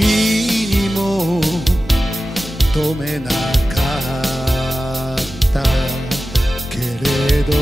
にも止めなかったけれど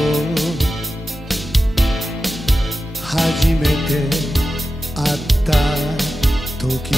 初めて会った時か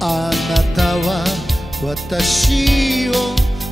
らあなたは私を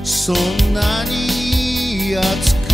そんなに熱く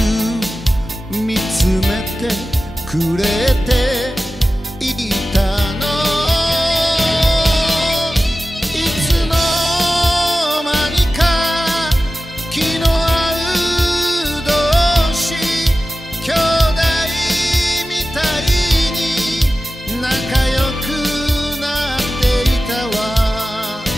見つめてくれて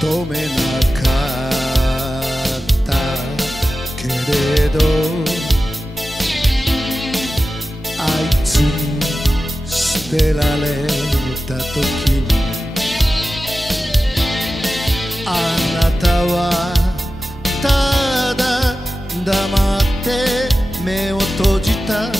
止めなかったけれどあいつに捨てられた時にあなたはただ黙って目を閉じた。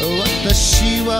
私は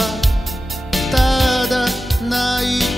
ただ泣いた。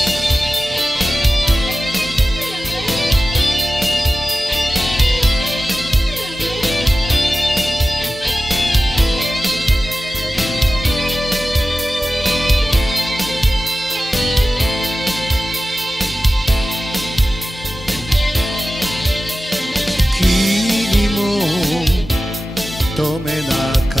なか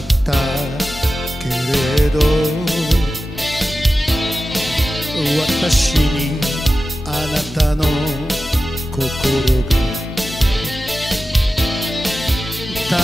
ったけれど私にあなたの心が太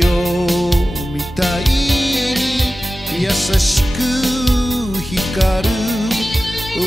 陽みたいに優しく光る。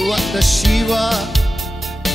私は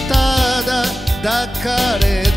ただ抱かれた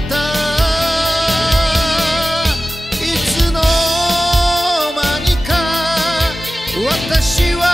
you are.